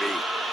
baby.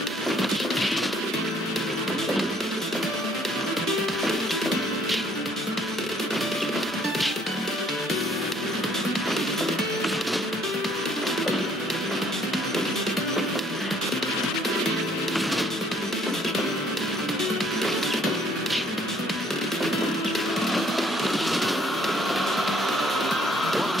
What?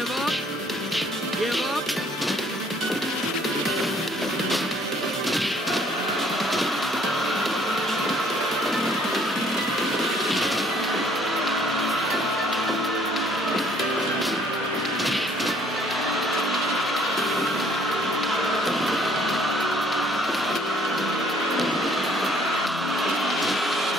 Give up. Give up.